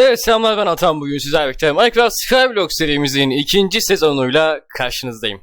Evet selamlar ben Atan bugün sizlerle birlikte Minecraft Skyblock serimizin ikinci sezonuyla karşınızdayım.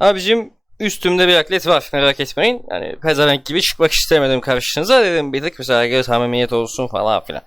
Abicim üstümde bir atlet var merak etmeyin. Yani pezevenk gibi çıkmak istemedim karşınıza dedim bir tık mesela göz hamimiyet olsun falan filan.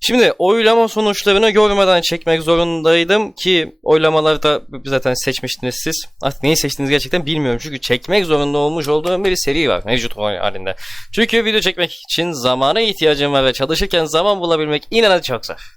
Şimdi oylama sonuçlarını görmeden çekmek zorundaydım ki oylamalarda zaten seçmiştiniz siz. Artık neyi seçtiğinizi gerçekten bilmiyorum. Çünkü çekmek zorunda olmuş olduğum bir seri var mevcut halinde. Çünkü video çekmek için zamana ihtiyacım var ve çalışırken zaman bulabilmek inanın çok zor.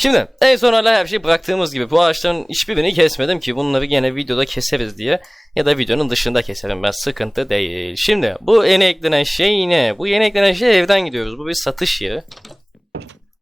Şimdi en son hala her şeyi bıraktığımız gibi bu ağaçların hiçbirini kesmedim ki bunları gene videoda keseriz diye ya da videonun dışında keserim ben sıkıntı değil. Şimdi bu yeni eklenen şey ne? Bu yeni eklenen şey evden gidiyoruz. Bu bir satış yeri.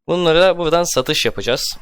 Bunları da buradan satış yapacağız.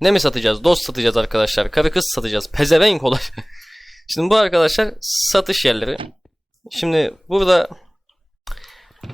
Ne mi satacağız? Dost satacağız arkadaşlar. Karı kız satacağız. Pezevenk olur. Şimdi bu arkadaşlar satış yerleri. Şimdi burada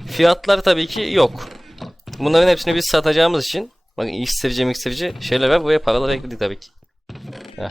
fiyatlar tabii ki yok. Bunların hepsini biz satacağımız için bakın iksirci miksirci şeyler var. Buraya paralar ekledik tabii ki. Heh.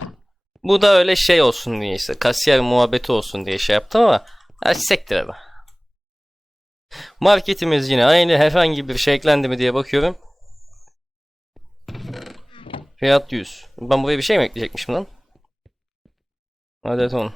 Bu da öyle şey olsun diye işte kasiyer muhabbeti olsun diye şey yaptım ama ha, sektir. Marketimiz yine aynı herhangi bir şey eklendi mi diye bakıyorum. Fiyat 100. Ben buraya bir şey mi ekleyecekmişim lan? Adet 10.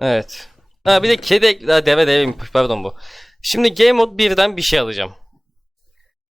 Evet. Ha bir de kedi ekle... Deve deve pardon bu. Şimdi Game Mode 1'den bir şey alacağım.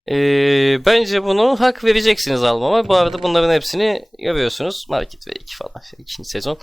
Ee, bence bunu hak vereceksiniz almama. Bu arada bunların hepsini görüyorsunuz. Market ve 2 falan. İkinci sezon.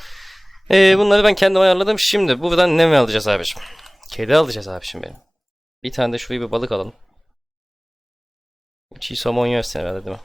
Ee, bunları ben kendim ayarladım. Şimdi buradan ne mi alacağız abiciğim? Kedi alacağız abiciğim benim. Bir tane de şuraya bir balık alalım. Çiğ somon yersin herhalde değil mi?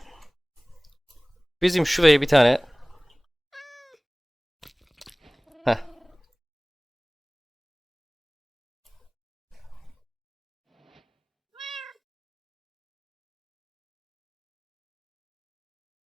Bizim şuraya bir tane Heh.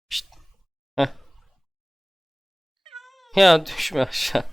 Şşt. Heh. Ya düşme aşağı.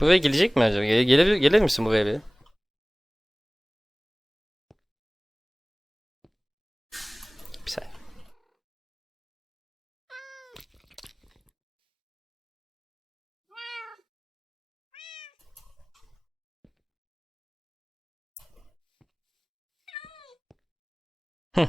Buraya gelecek mi acaba? Gele, gelir, gelir misin buraya bir? Bir saniye. Hı.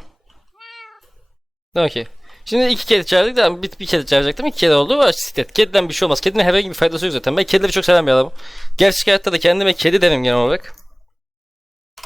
Okey. Şimdi iki kedi çağırdık da bir, bir kedi çağıracaktım. İki kedi oldu. Var siklet. Kediden bir şey olmaz. Kedinin herhangi bir faydası yok zaten. Ben kedileri çok seven bir adamım. Gerçek hayatta da kendime kedi derim genel olarak.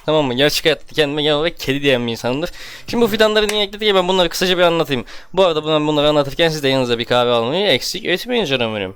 Tamam mı? Gerçek hayatta kendime genel olarak kedi diyen bir insanımdır. Şimdi bu fidanları niye ekledik ya ben bunları kısaca bir anlatayım. Bu arada bunları, bunları anlatırken siz de yanınıza bir kahve almayı eksik etmeyin canım benim.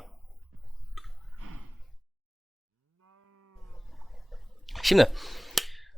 Şimdi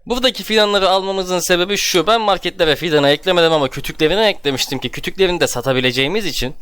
Buradaki fidanları almamızın sebebi şu. Ben marketlere fidana eklemedim ama kütüklerine eklemiştim ki kütüklerini de satabileceğimiz için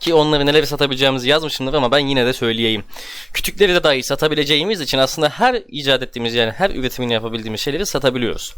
ki onları neleri satabileceğimizi yazmışımdır ama ben yine de söyleyeyim. Kütükleri de dahi satabileceğimiz için aslında her icat ettiğimiz yani her üretimini yapabildiğimiz şeyleri satabiliyoruz.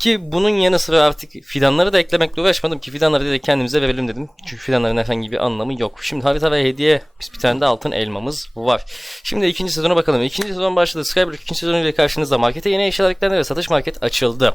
Ki bunun yanı sıra artık fidanları da eklemekle uğraşmadım ki fidanları direkt kendimize verelim dedim. Çünkü fidanların herhangi bir anlamı yok. Şimdi harita ve hediye biz bir tane de altın elmamız var. Şimdi ikinci sezona bakalım. İkinci sezon başladı. Skyblock ikinci sezonu ile karşınızda. Markete yeni eşyalar eklendi ve satış market açıldı.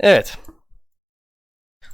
Evet.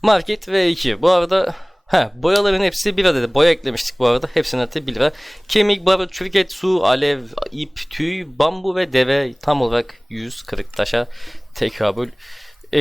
Market V2. Bu arada Ha, boyaların hepsi bir dedi. Boya eklemiştik bu arada. Hepsinin adı 1 lira. Kemik, barut, çürüket, su, alev, ip, tüy, bambu ve deve tam olarak 140 taşa tekabül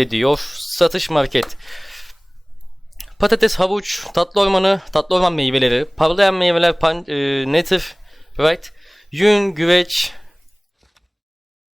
ediyor. Satış market. Patates, havuç, tatlı ormanı, tatlı orman meyveleri, parlayan meyveler, pan, e, native, right, yün, güveç,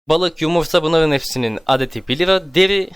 balık, yumurta bunların hepsinin adeti 1 lira. Deri,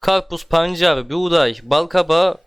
karpuz, pancar, buğday, balkabağı,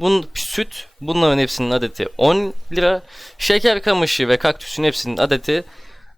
bunun süt bunların hepsinin adeti 10 lira. Şeker kamışı ve kaktüsün hepsinin adeti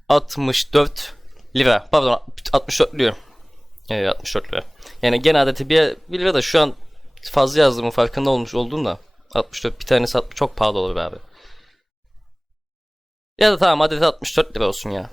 64 lira. Pardon 64 lira. Evet 64 lira. Yani gene adeti bir, bir lira da şu an fazla yazdığımın farkında olmuş oldum da 64 bir tanesi 60 çok pahalı olur abi. Ya da tamam adeti 64 lira olsun ya.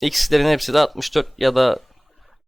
X'lerin hepsi de 64 ya da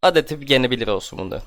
adeti gene 1 lira olsun bunda.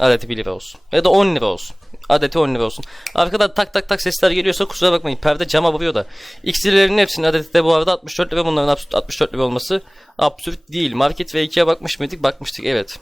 Adeti 1 lira olsun. Ya da 10 lira olsun. Adeti 10 lira olsun. Arkadan tak tak tak sesler geliyorsa kusura bakmayın. Perde cama vuruyor da. X'lerin hepsinin adeti de bu arada 64 lira. Bunların absürt 64 lira olması absürt değil. Market ve 2'ye bakmış mıydık? Bakmıştık evet.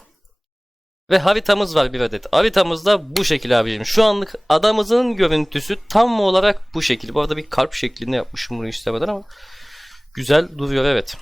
Ve haritamız var bir adet. Haritamız da bu şekil abicim. Şu anlık adamımızın görüntüsü tam olarak bu şekil. Bu arada bir kalp şeklinde yapmışım bunu istemeden ama güzel duruyor evet.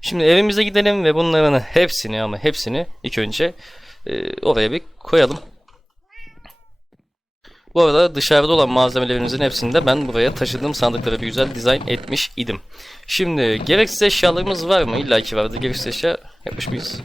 Şimdi evimize gidelim ve bunların hepsini ama hepsini ilk önce e, oraya bir koyalım. Bu arada dışarıda olan malzemelerimizin hepsini de ben buraya taşıdığım sandıklara bir güzel dizayn etmiş idim. Şimdi gereksiz eşyalarımız var mı? İlla ki vardı. Gereksiz eşya yapmış mıyız?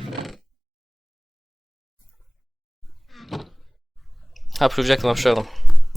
Hapşuracaktım hapşuralım.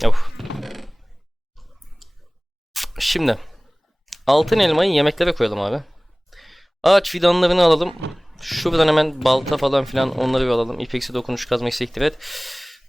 Yok. Şimdi altın elmayı yemeklere koyalım abi. Ağaç fidanlarını alalım. Şuradan hemen balta falan filan onları bir alalım. İpeksi dokunuş kazmak sektir et.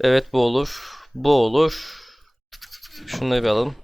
Evet bu olur. Bu olur. Şunları bir alalım.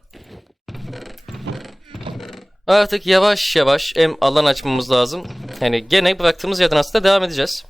Artık yavaş yavaş em alan açmamız lazım. Yani gene bıraktığımız yerden aslında devam edeceğiz.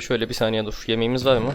Şöyle bir saniye dur. Yemeğimiz var mı?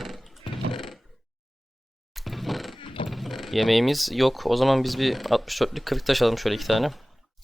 Yemeğimiz yok. O zaman biz bir 64'lük kırık taş alalım şöyle iki tane.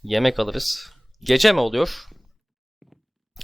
Yemek alırız. Gece mi oluyor?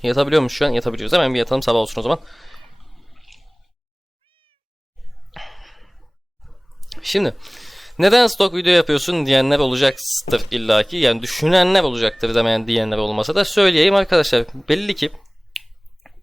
Yatabiliyor muyuz şu an? Yatabiliyoruz. Hemen bir yatalım sabah olsun o zaman. Şimdi neden stok video yapıyorsun diyenler olacaktır illaki. Yani düşünenler olacaktır demeyen diyenler olmasa da söyleyeyim arkadaşlar. Belli ki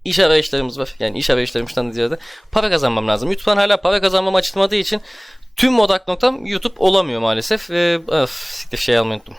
iş arayışlarımız var. Yani iş arayışlarımızdan ziyade para kazanmam lazım. YouTube'dan hala para kazanmam açılmadığı için tüm odak noktam YouTube olamıyor maalesef. Ve siktir şey almayı unuttum.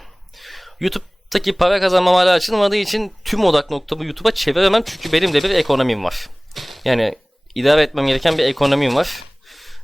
YouTube'daki para kazanmam hala açılmadığı için tüm odak noktamı YouTube'a çeviremem. Çünkü benim de bir ekonomim var. Yani idare etmem gereken bir ekonomim var.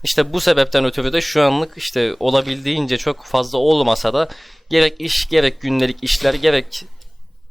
İşte bu sebepten ötürü de şu anlık işte olabildiğince çok fazla olmasa da gerek iş gerek günlük işler gerek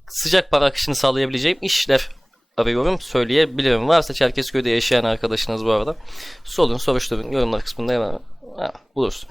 sıcak para akışını sağlayabileceğim işler arıyorum söyleyebilirim. Varsa Çerkezköy'de yaşayan arkadaşınız bu arada sorun soruşturun yorumlar kısmında hemen ha, bulursun.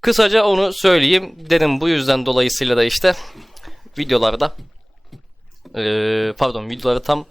Kısaca onu söyleyeyim dedim bu yüzden dolayısıyla da işte videolarda eee, pardon videoları tam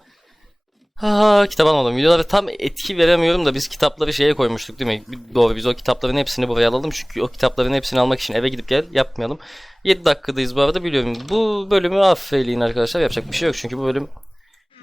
Ha, kitap almadım. Videolara tam etki veremiyorum da biz kitapları şeye koymuştuk değil mi? Doğru biz o kitapların hepsini buraya alalım çünkü o kitapların hepsini almak için eve gidip gel yapmayalım. 7 dakikadayız bu arada biliyorum. Bu bölümü affeyleyin arkadaşlar yapacak bir şey yok çünkü bu bölüm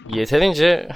yeterince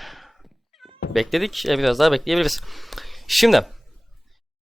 bekledik. E, biraz daha bekleyebiliriz. Şimdi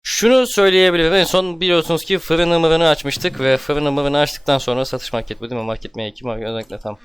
şunu söyleyebilirim. En son biliyorsunuz ki fırını mırını açmıştık ve fırını mırını açtıktan sonra satış market bu değil mi? Market M2 mi? Özellikle tam.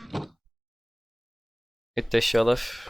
Et eşyalar.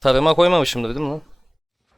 Tarıma koymamışım da değil mi lan?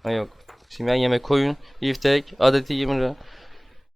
Ha yok. Ben yemek koyun. Biftek. Adeti 20 lira.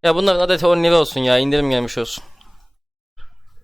Ya bunların adeti 10 lira olsun ya. indirim gelmiş olsun.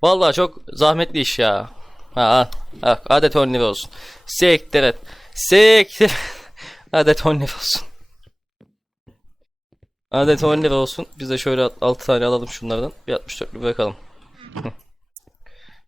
Vallahi çok zahmetli iş ya. Ha, ha, ha adet 10 lira olsun. Sektir et. Sektir. adet 10 lira olsun. Adet 10 lira olsun. Biz de şöyle 6 tane alalım şunlardan. Bir 64'lü bırakalım.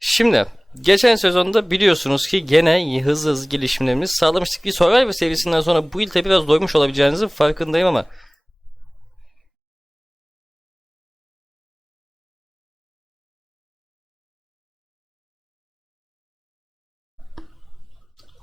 Şimdi geçen sezonda biliyorsunuz ki gene hızlı hızlı gelişimlerimizi sağlamıştık ki Survivor serisinden sonra bu ilde biraz doymuş olabileceğinizin farkındayım ama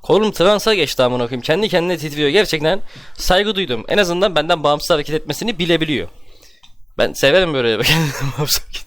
Kolum transa geçti amına koyayım. Kendi kendine titriyor. Gerçekten saygı duydum. En azından benden bağımsız hareket etmesini bilebiliyor. Ben severim böyle kendine bağımsız hareket.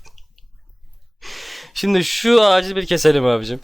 Şimdi şu ağacı bir keselim abicim.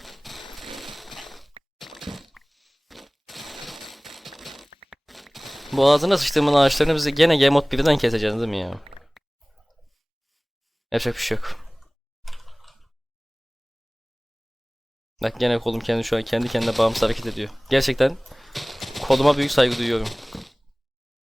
Boğazına sıçtığımın ağaçlarını bize gene Gemot birden keseceğiz değil mi ya? Yapacak bir şey yok. Bak gene kolum kendi şu an kendi kendine bağımsız hareket ediyor. Gerçekten koluma büyük saygı duyuyorum.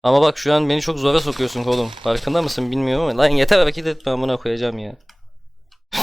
Ama bak şu an beni çok zora sokuyorsun kolum. Farkında mısın bilmiyorum ama lan yeter hareket etme amına koyacağım ya.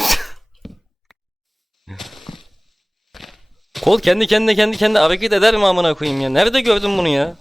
Kol kendi kendine kendi kendine hareket eder mi amına koyayım ya? Nerede gördün bunu ya?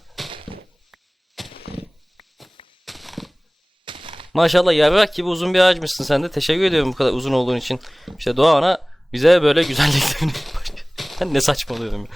Maşallah yarrak gibi uzun bir ağaçmışsın sen de. Teşekkür ediyorum bu kadar uzun olduğun için. İşte Doğan'a bize böyle güzelliklerini Ben ne saçmalıyorum ya.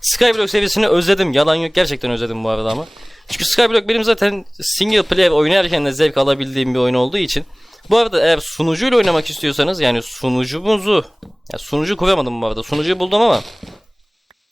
Skyblock serisini özledim. Yalan yok gerçekten özledim bu arada ama. Çünkü Skyblock benim zaten single player oynarken de zevk alabildiğim bir oyun olduğu için. Bu arada eğer sunucuyla oynamak istiyorsanız yani sunucumuzu ya sunucu kuramadım bu arada. Sunucuyu buldum ama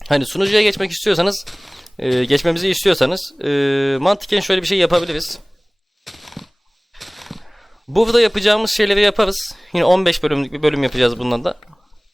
hani sunucuya geçmek istiyorsanız e, geçmemizi istiyorsanız e, mantıken şöyle bir şey yapabiliriz. Burada yapacağımız şeyleri yaparız. Yine 15 bölümlük bir bölüm yapacağız bundan da.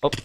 Hop.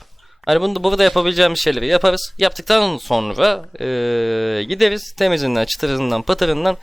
Hani bunu da burada yapabileceğimiz şeyleri yaparız. Yaptıktan sonra eee, gideriz temizinden, çıtırından, patırından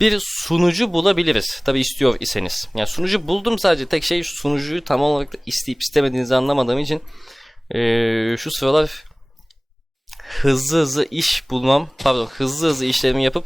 bir sunucu bulabiliriz. Tabi istiyor iseniz. Yani sunucu buldum sadece tek şey sunucuyu tam olarak da isteyip istemediğinizi anlamadığım için eee, şu sıralar hızlı hızlı iş bulmam, pardon hızlı hızlı işlerimi yapıp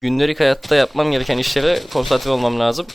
günlük hayatta yapmam gereken işlere konsantre olmam lazım.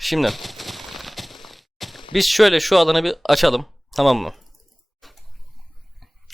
Şimdi biz şöyle şu alanı bir açalım. Tamam mı?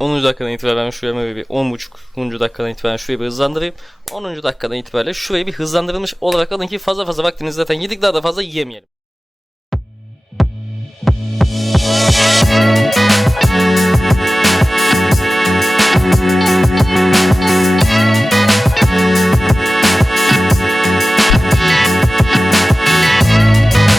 10. dakikadan itibaren şuraya bir 10.5. dakikadan itibaren şurayı bir hızlandırayım. 10. dakikadan itibaren şurayı bir hızlandırılmış olarak alın ki fazla fazla vaktinizi zaten yedik daha da fazla yiyemeyelim.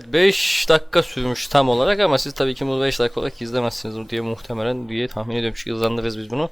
Evet 5 dakika sürmüş tam olarak ama siz tabii ki bunu 5 dakika olarak izlemezsiniz diye muhtemelen diye tahmin ediyorum çünkü hızlandırırız biz bunu.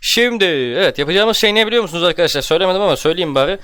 Şimdi evet yapacağımız şey ne biliyor musunuz arkadaşlar söylemedim ama söyleyeyim bari.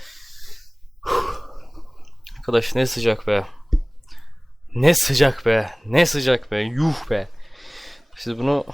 Arkadaş ne sıcak be. Ne sıcak be. Ne sıcak be. Yuh be. Siz bunu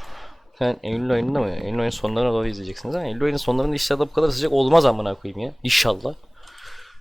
sen Eylül ayında mı? Eylül ayının sonlarına doğru izleyeceksiniz ama Eylül ayının sonlarında inşallah bu kadar sıcak olmaz amına koyayım ya. İnşallah.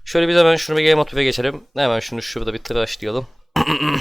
Şöyle biz hemen şunu bir game motive'e geçelim. Hemen şunu şurada bir tıraşlayalım.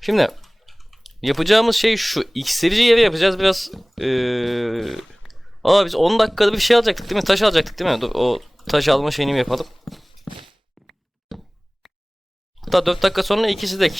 Şimdi yapacağımız şey şu. İksirici yeri yapacağız biraz. Ee... Aa biz 10 dakikada bir şey alacaktık değil mi? Taş alacaktık değil mi? Dur, o taş alma şeyini yapalım? Hatta 4 dakika sonra ikisi de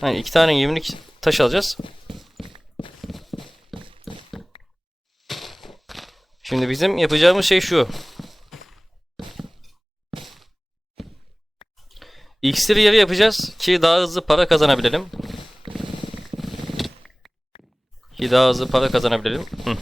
hani iki tane 20'lik taş alacağız. Şimdi bizim yapacağımız şey şu. İksir yeri yapacağız ki daha hızlı para kazanabilelim. Ki daha hızlı para kazanabilelim. Hı?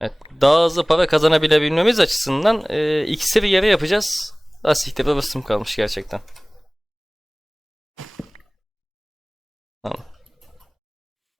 Evet, daha hızlı para kazanabilebilmemiz açısından e, iksir yeri yapacağız. Asikte bir basım kalmış gerçekten. Tamam.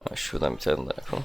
Ha, Şuradan bir tane daha yapalım.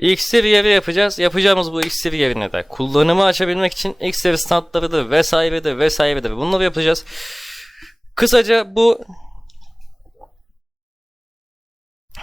İksir yeri yapacağız. Yapacağımız bu iksir yerine de kullanımı açabilmek için iksir standlarıdır vesairedir vesairedir. Bunları yapacağız. Kısaca bu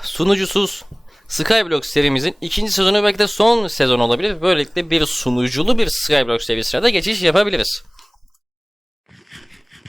sunucusuz Skyblock serimizin ikinci sezonu belki de son sezon olabilir. Böylelikle bir sunuculu bir Skyblock serisine de geçiş yapabiliriz.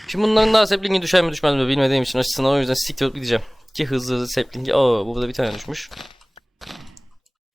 Şimdi bunların daha saplingi düşer mi düşmez mi bilmediğim için açısından o yüzden siktir gideceğim. Ki hızlı hızlı saplingi. Oo burada bir tane düşmüş.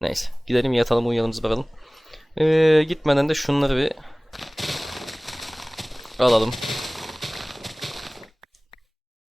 Neyse gidelim yatalım uyuyalım zıbaralım. Ee, gitmeden de şunları bir alalım.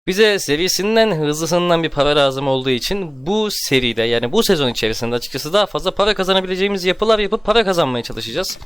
Bize serisinden hızlısından bir para lazım olduğu için bu seride yani bu sezon içerisinde açıkçası daha fazla para kazanabileceğimiz yapılar yapıp para kazanmaya çalışacağız.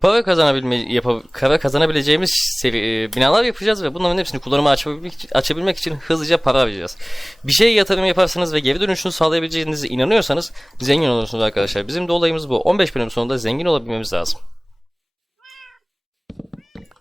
Para kazanabilme yapı, para kazanabileceğimiz seri, e, binalar yapacağız ve bunların hepsini kullanıma açabilmek, açabilmek için hızlıca para harcayacağız. Bir şey yatırım yaparsanız ve geri dönüşünü sağlayabileceğinize inanıyorsanız zengin olursunuz arkadaşlar. Bizim de olayımız bu. 15 bölüm sonunda zengin olabilmemiz lazım.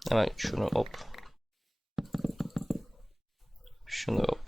Hemen şunu hop. Şunu hop.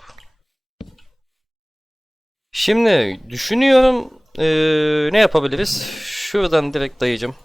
Şimdi düşünüyorum eee, ne yapabiliriz? Şuradan direkt dayayacağım.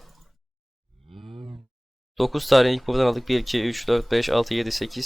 9 tane ilk buradan aldık. 1, 2, 3, 4, 5, 6, 7, 8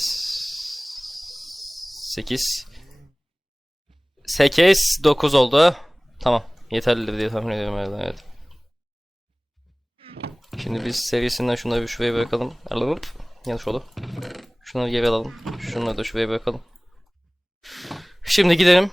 8 8, 9 oldu. Tamam. Yeterlidir diye tahmin ediyorum herhalde. Evet. Şimdi biz seviyesinden şunları bir şuraya bırakalım. Alıp yanlış oldu. Şunları geri alalım. Şunları da şuraya bırakalım. Şimdi gidelim.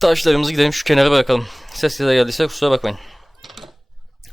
Taşlarımızı gidelim şu kenara bırakalım. Ses size geldiyse kusura bakmayın.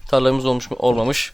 Tarlamız olmuş mu? Olmamış.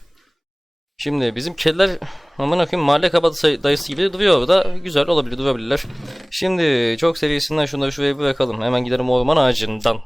Şimdi bizim kediler aman akıyım mahalle kabadayısı dayısı gibi duruyor orada. Güzel olabilir durabilirler. Şimdi çok seviyesinden şunları şuraya bırakalım. Hemen gidelim orman ağacından.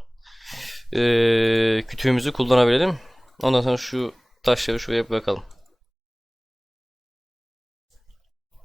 Ee, kütüğümüzü kullanabilelim. Ondan sonra şu taşları şuraya bırakalım.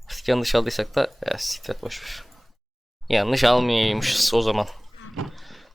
Artık yanlış aldıysak da ya siklet boşver. Yanlış almayaymışız o zaman.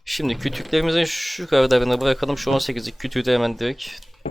Şimdi kütüklerimizin şu kadarını bırakalım. Şu 18'lik kütüğü de hemen direkt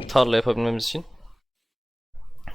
tarla yapabilmemiz için.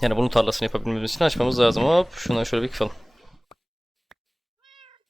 Yani bunun tarlasını yapabilmemiz için açmamız lazım. Hop şunları şöyle bir kısalım.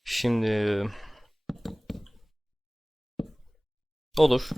Şimdi olur.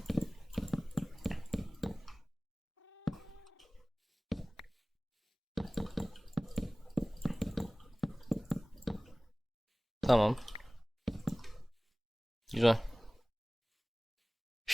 Tamam. Güzel.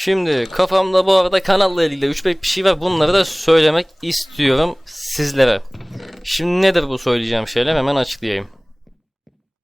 Şimdi kafamda bu arada kanalla ilgili 3-5 bir şey var. Bunları da söylemek istiyorum sizlere. Şimdi nedir bu söyleyeceğim şeyler hemen açıklayayım.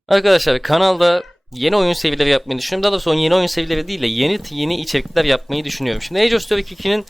Arkadaşlar kanalda yeni oyun seviyeleri yapmayı düşünüyorum. Daha doğrusu yeni oyun seviyeleri değil de yeni yeni içerikler yapmayı düşünüyorum. Şimdi Age of Story 2'nin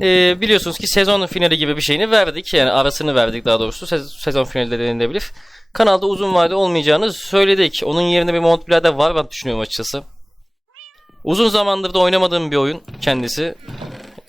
e, biliyorsunuz ki sezon finali gibi bir şeyini verdik. Yani arasını verdik daha doğrusu. Sez- sezon finali de denilebilir. Kanalda uzun vade olmayacağını söyledik. Onun yerine bir multiplayer var ben düşünüyorum açıkçası. Uzun zamandır da oynamadığım bir oyun kendisi.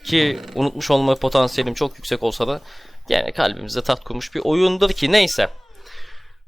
Ki unutmuş olma potansiyelim çok yüksek olsa da yani kalbimizde taht kurmuş bir oyundur ki neyse.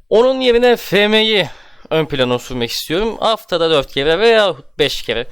Onun yerine FM'yi ön plana sürmek istiyorum. Haftada 4 kere veya 5 kere.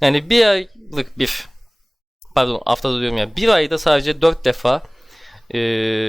Yani bir aylık bir pardon haftada diyorum ya bir ayda sadece 4 defa eee,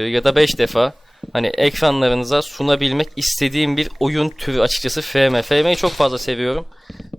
ya da 5 defa hani ekranlarınıza sunabilmek istediğim bir oyun türü açıkçası FM. FM'yi çok fazla seviyorum.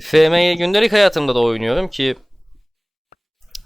FM'yi gündelik hayatımda da oynuyorum ki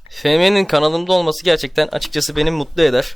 FM'nin kanalımda olması gerçekten açıkçası beni mutlu eder.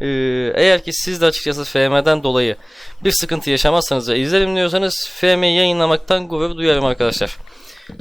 Ee, eğer ki siz de açıkçası FM'den dolayı bir sıkıntı yaşamazsanız ve izlerim diyorsanız FM'yi yayınlamaktan gurur duyarım arkadaşlar.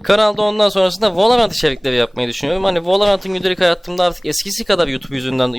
Kanalda ondan sonrasında Valorant içerikleri yapmayı düşünüyorum. Hani Valorant'ın gündelik hayatımda artık eskisi kadar YouTube yüzünden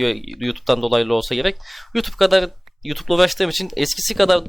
YouTube'dan dolaylı olsa gerek. YouTube kadar YouTube'la uğraştığım için eskisi kadar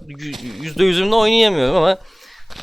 yüzde yüzümle oynayamıyorum ama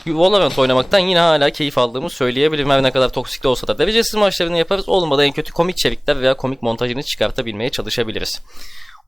Valorant oynamaktan yine hala keyif aldığımı söyleyebilirim. Her ne kadar toksik de olsa da derecesiz maçlarını yaparız. Olmadı en kötü komik içerikler veya komik montajını çıkartabilmeye çalışabiliriz.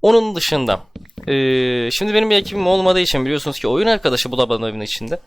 Onun dışında eee, şimdi benim bir ekibim olmadığı için biliyorsunuz ki oyun arkadaşı bulamadım içinde.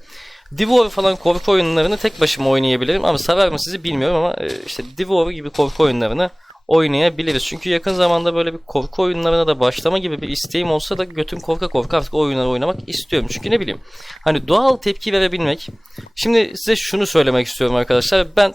Divor falan korku oyunlarını tek başıma oynayabilirim ama sever mi sizi bilmiyorum ama e, işte Divor gibi korku oyunlarını oynayabiliriz. Çünkü yakın zamanda böyle bir korku oyunlarına da başlama gibi bir isteğim olsa da götüm korka korka artık oyunları oynamak istiyorum. Çünkü ne bileyim hani doğal tepki verebilmek. Şimdi size şunu söylemek istiyorum arkadaşlar. Ben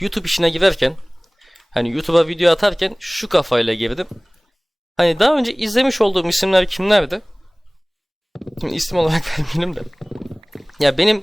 YouTube işine girerken hani YouTube'a video atarken şu kafayla girdim. Hani daha önce izlemiş olduğum isimler kimlerdi? Şimdi isim olarak vermeyelim de. Ya benim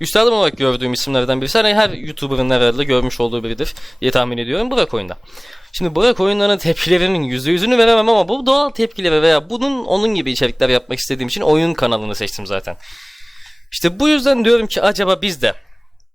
üstadım olarak gördüğüm isimlerden birisi hani her YouTuber'ın herhalde görmüş olduğu biridir diye tahmin ediyorum Burak oyunda. Şimdi Burak oyunlarının tepkilerinin %100'ünü veremem ama bu doğal tepkileri veya bunun onun gibi içerikler yapmak istediğim için oyun kanalını seçtim zaten. İşte bu yüzden diyorum ki acaba biz de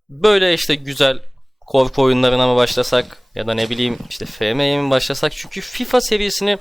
böyle işte güzel korku oyunlarına mı başlasak Ya da ne bileyim işte FM'ye mi başlasak? Çünkü FIFA seviyesini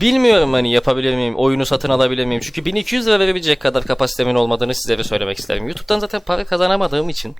bilmiyorum hani yapabilir miyim? Oyunu satın alabilir miyim? Çünkü 1200 lira verebilecek kadar kapasitemin olmadığını size bir söylemek isterim. YouTube'dan zaten para kazanamadığım için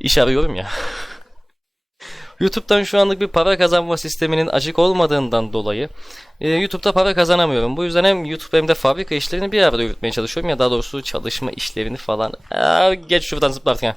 iş arıyorum ya. YouTube'dan şu anlık bir para kazanma sisteminin açık olmadığından dolayı e, YouTube'da para kazanamıyorum. Bu yüzden hem YouTube hem de fabrika işlerini bir arada yürütmeye çalışıyorum ya daha doğrusu çalışma işlerini falan. Aa, geç şuradan zıplarken.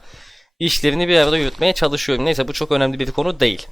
İşlerini bir arada yürütmeye çalışıyorum. Neyse bu çok önemli bir konu değil.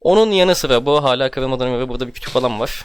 Onun yanı sıra bu hala kırılmadan göre burada bir kütük falan var.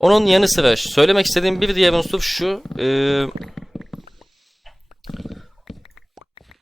Onun yanı sıra söylemek istediğim bir diğer unsur şu. eee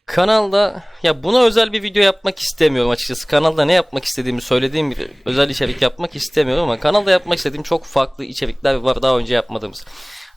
Kanalda ya buna özel bir video yapmak istemiyorum açıkçası. Kanalda ne yapmak istediğimi söylediğim bir özel içerik yapmak istemiyorum ama kanalda yapmak istediğim çok farklı içerikler var daha önce yapmadığımız.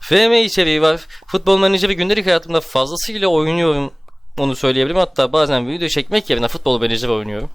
FM içeriği var. Futbol menajeri gündelik hayatımda fazlasıyla oynuyorum. Onu söyleyebilirim. Hatta bazen video çekmek yerine futbol menajeri oynuyorum.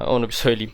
Onu bir söyleyeyim.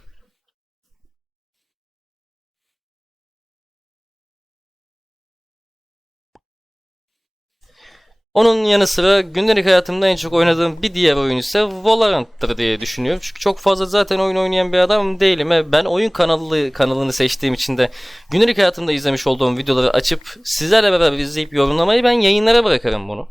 Onun yanı sıra gündelik hayatımda en çok oynadığım bir diğer oyun ise Valorant'tır diye düşünüyorum. Çünkü çok fazla zaten oyun oynayan bir adam değilim. ve Ben oyun kanalı kanalını seçtiğim için de gündelik hayatımda izlemiş olduğum videoları açıp sizlerle beraber izleyip yorumlamayı ben yayınlara bırakırım bunu.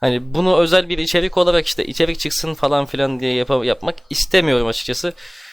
Hani bunu özel bir içerik olarak işte içerik çıksın falan filan diye yap- yapmak istemiyorum açıkçası.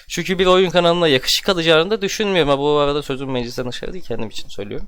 Çünkü bir oyun kanalına yakışık alacağını da düşünmüyorum. Ha, bu arada sözüm meclisten dışarı değil kendim için söylüyorum.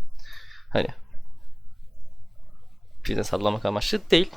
Hani birine sallamak amaçlı değil.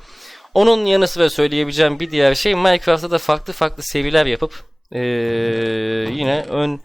Onun yanı sıra söyleyebileceğim bir diğer şey Minecraft'ta da farklı farklı seviyeler yapıp eee, yine ön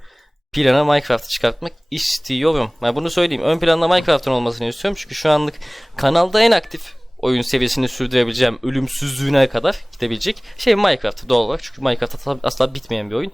plana Minecraft'ı çıkartmak istiyorum. Ben bunu söyleyeyim. Ön planda Minecraft'ın olmasını istiyorum. Çünkü şu anlık kanalda en aktif oyun seviyesini sürdürebileceğim ölümsüzlüğüne kadar gidebilecek şey Minecraft doğal olarak. Çünkü Minecraft asla, bitmeyen bir oyun.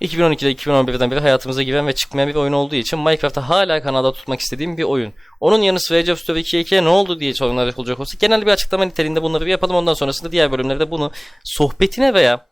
2012'de 2011'den beri hayatımıza giren ve çıkmayan bir oyun olduğu için Minecraft'ı hala kanalda tutmak istediğim bir oyun. Onun yanı sıra Age of Story 2'ye 2'ye ne oldu diye sorunlar yapılacak olsa genel bir açıklama niteliğinde bunları bir yapalım. Ondan sonrasında diğer bölümlerde bunu sohbetine veya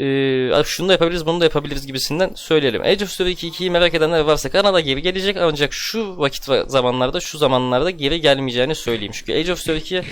ee, şunu da yapabiliriz bunu da yapabiliriz gibisinden söyleyelim. Age of Story 2'yi merak edenler varsa kanala geri gelecek ancak şu vakit zamanlarda şu zamanlarda geri gelmeyeceğini söyleyeyim. Çünkü Age of Story 2'ye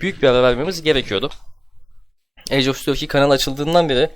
büyük bir ara vermemiz gerekiyordu. Age of Story 2 kanal açıldığından beri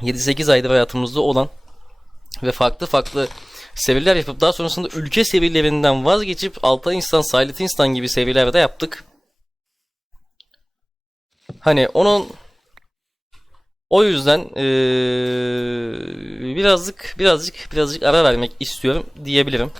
7-8 aydır hayatımızda olan ve farklı farklı seviyeler yapıp daha sonrasında ülke seviyelerinden vazgeçip Alta insan, Silent insan gibi seviyelerde yaptık. Hani onun o yüzden eee, birazcık birazcık birazcık ara vermek istiyorum diyebilirim.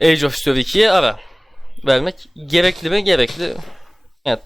Age of Story 2'ye ara vermek gerekli mi? Gerekli. Yani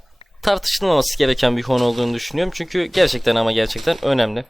tartışılmaması gereken bir konu olduğunu düşünüyorum. Çünkü gerçekten ama gerçekten önemli.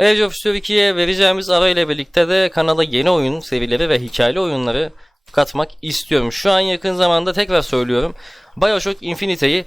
Age of Story 2'ye vereceğimiz ara ile birlikte de kanala yeni oyun seviyeleri ve hikayeli oyunları katmak istiyorum. Şu an yakın zamanda tekrar söylüyorum. Bioshock Infinity'yi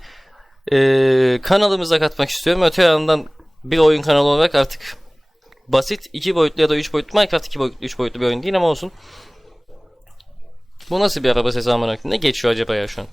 eee, kanalımıza katmak istiyorum. Öte yandan bir oyun kanalı olarak artık basit 2 boyutlu ya da 3 boyutlu Minecraft 2 boyutlu 3 boyutlu bir oyun değil ama olsun. Bu nasıl bir araba sesi koyayım? Ne geçiyor acaba ya şu an?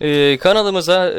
Ee, kanalımıza e,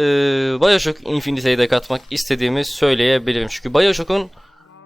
Bioshock Infinity'yi de katmak istediğimi söyleyebilirim. Çünkü Bioshock'un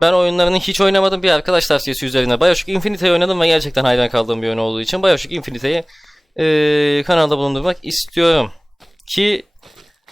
ben oyunlarını hiç oynamadım bir arkadaş tavsiyesi üzerine Bioshock Infinity'yi oynadım ve gerçekten hayran kaldığım bir oyun olduğu için Bioshock Infinity'yi e, kanalda bulundurmak istiyorum. Ki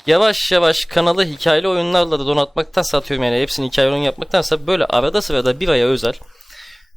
yavaş yavaş kanalı hikayeli oyunlarla da donatmaktan satıyorum yani hepsini hikayeli oyun yapmaktansa böyle arada sırada bir aya özel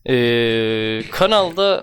e, kanalda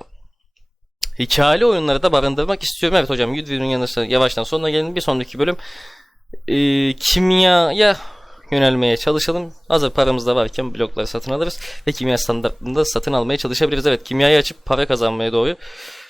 hikayeli oyunları da barındırmak istiyorum. Evet hocam videonun yanına yavaştan sonuna gelin. Bir sonraki bölüm e, kimyaya yönelmeye çalışalım. Hazır paramız da varken blokları satın alırız ve kimya standartında satın almaya çalışabiliriz. Evet kimyayı açıp para kazanmaya doğru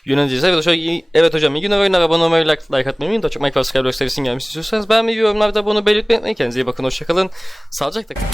yöneleceğiz. Evet hocam, evet hocam iyi günler oyunlar abone olmayı like, like atmayı unutmayın. Daha çok Minecraft Skyblock serisinin gelmesi istiyorsanız beğenmeyi ve yorumlarda bunu belirtmeyi unutmayın. Kendinize iyi bakın hoşçakalın. Sağlıcakla kalın.